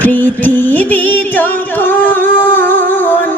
পৃথিবী যখন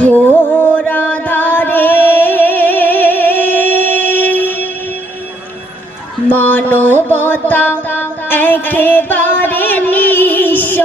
ঘোরাধারে মানবতা একেবারে নিঃস্ব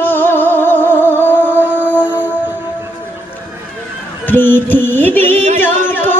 পৃথিবী যখন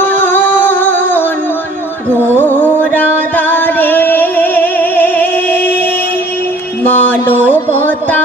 মানবতা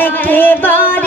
একেবারে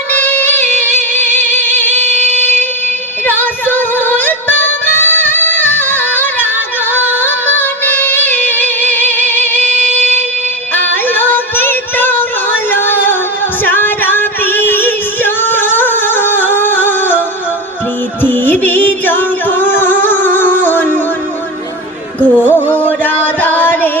ঘোরাদারে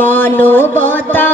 মানবতা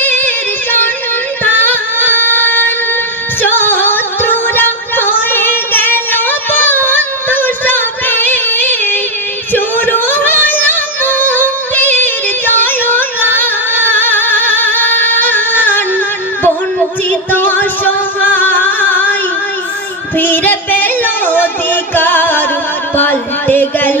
ফিরে পেল অধিকার, পাল্টে গেল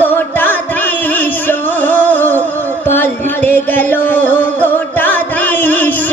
গোটা দৃশ্য। পাল্টে গেল গোটা দৃশ্য।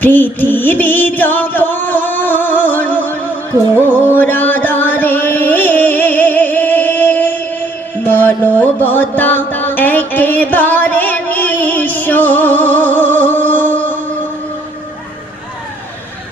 পৃথিবী যখন ঘোরাদারে মানবতা একেবারে নিঃস্ব।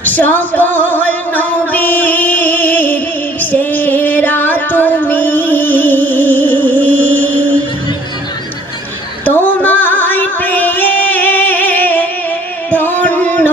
সকল নবীর সেরা তুমি। তোমায় পেয়ে ধন্য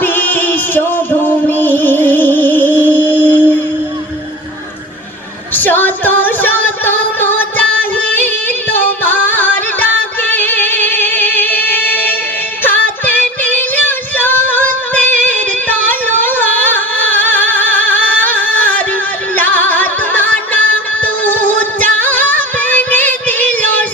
বিশ্বভূমি। শত শত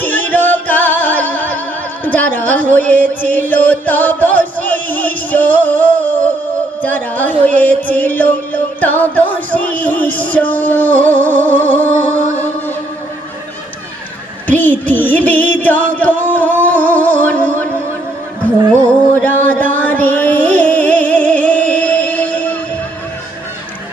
চিরকাল যারা হয়েছিল তব শিষ্য, যারা হয়েছিল তব শিষ্য। পৃথিবী যখন ঘোরাদারে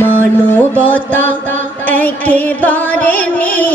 মানবতা একেবারে নিঃস্ব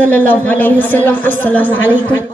صلى الله عليه وسلم. السلام عليكم.